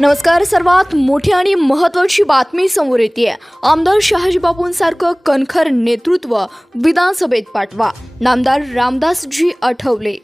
नमस्कार सर्वात मोठी आणि महत्वाची बातमी समोर येते आमदार शहाजीबाबूंसारखं कणखर नेतृत्व विधानसभेत पाठवा नामदार रामदासजी आठवले.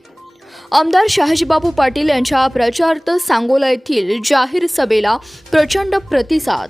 आमदार शहाजीबाबू पाटील यांच्या प्रचारार्थ सांगोला येथील जाहीर सभेला प्रचंड प्रतिसाद.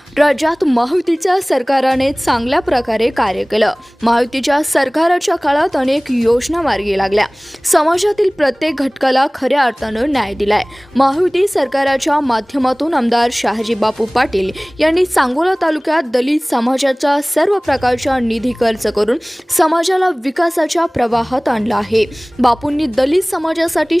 राज्यात महायुतीच्या सरकाराने चांगल्या प्रकारे कार्य केलं. महायुतीच्या सरकारच्या काळात अनेक योजना मार्गी लागल्या. समाजातील प्रत्येक घटकाला खऱ्या अर्थानं न्याय दिलाय. महायुती सरकाराच्या माध्यमातून आमदार शहाजी बापू पाटील यांनी सांगोला तालुक्यात दलित समाजाच्या सर्व प्रकारच्या निधी खर्च करून समाजाला विकासाच्या प्रवाहात आणला आहे. बापूंनी दलित समाजासाठी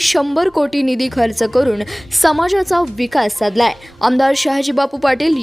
शंभर कोटी निधी खर्च करून समाजाचा विकास साधलाय. आमदार शहाजी बापू पाटील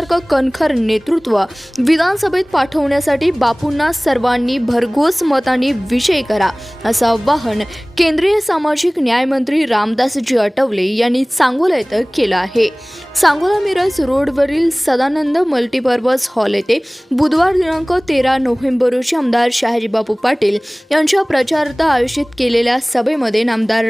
यांच्यासारखं कणखर नेतृत्व विधानसभेत पाठवण्यासाठी बापूंना सर्वांनी भरघोस मतांनी विजयी करा असं आवाहन केंद्रीय सामाजिक न्यायमंत्री रामदासजी आठवले यांनी सांगोला इथं केलं आहे. सांगोला मिरज रोडवरील सदानंद मल्टीपर्पज हॉल येथे बुधवार दिनांक तेरा नोव्हेंबर रोजी आमदार शहाजीबापू पाटील यांच्या प्रचारार्थ आयोजित केलेल्या सभेमध्ये आमदार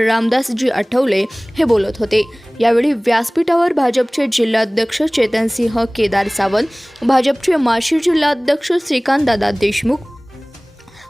रामदासजी आठवले हे बोलत होते. यावेळी व्यासपीठावर भाजपचे जिल्हाध्यक्ष चेतनसिंह केदार सावंत भाजपचे माशी जिल्हाध्यक्ष श्रीकांतदादा देशमुख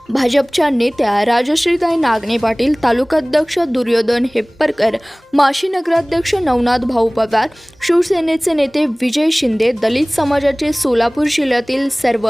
भाजपच्या नेत्या राजश्रीताई नागणे पाटील तालुकाध्यक्ष दुर्योधन हेप्परकर माशी नगराध्यक्ष नवनाथ भाऊ पवार शिवसेनेचे नेते विजय शिंदे दलित समाजाचे सोलापूर जिल्ह्यातील सर्व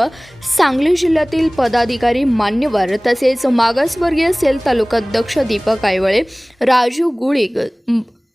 सांगली जिल्ह्यातील पदाधिकारी मान्यवर तसेच मागासवर्गीय सेल तालुकाध्यक्ष दीपक आयवळे राजू गुळीक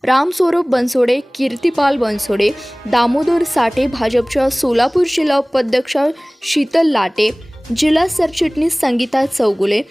रामस्वरूप बनसोडे कीर्तिपाल बनसोडे दामोदर साठे भाजपच्या सोलापूर जिल्हा उपाध्यक्ष शीतल लाटे जिल्हा सरचिटणीस संगीता चौगुले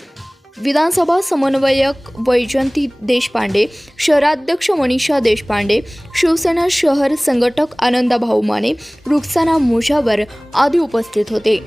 विधानसभा समन्वयक वैजंती देशपांडे शहराध्यक्ष मनीषा देशपांडे शिवसेना शहर संघटक आनंदाभाऊ माने रुक्साना मुजावर आदी उपस्थित होते.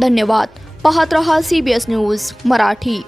धन्यवाद. पाहत रहा C B S news Marathi.